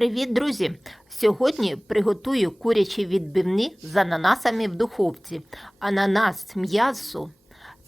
Привіт, друзі! Сьогодні приготую курячі відбивні з ананасами в духовці. Ананас, м'ясо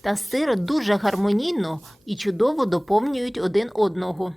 та сир дуже гармонійно і чудово доповнюють один одного.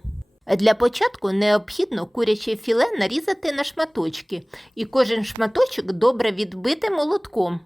Для початку необхідно куряче філе нарізати на шматочки, і кожен шматочок добре відбити молотком.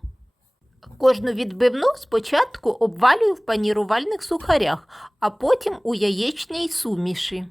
Кожну відбивну спочатку обвалюю в панірувальних сухарях, а потім у яєчній суміші.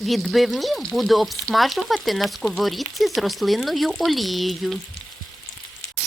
Відбивні буду обсмажувати на сковорідці з рослинною олією.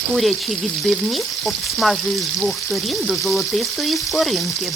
Курячі відбивні обсмажую з двох сторін до золотистої скоринки.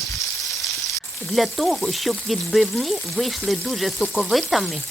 Для того, щоб відбивні вийшли дуже соковитими,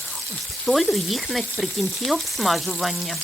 солю їх наприкінці обсмажування.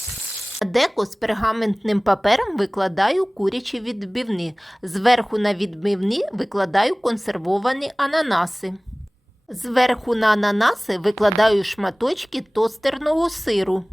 Деко з пергаментним папером викладаю курячі відбивні. Зверху на відбивні викладаю консервовані ананаси. Зверху на ананаси викладаю шматочки тостерного сиру.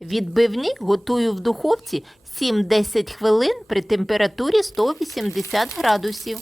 Відбивні готую в духовці 7-10 хвилин при температурі 180 градусів.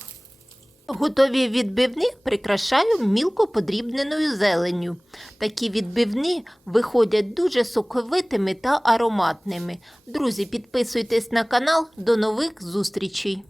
Готові відбивні прикрашаю мілко подрібненою зеленню. Такі відбивні виходять дуже соковитими та ароматними. Друзі, підписуйтесь на канал. До нових зустрічей!